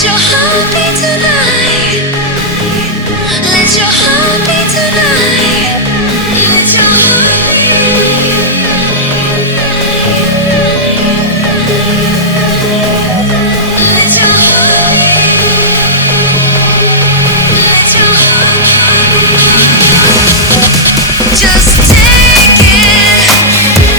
就好比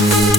Mm-hmm.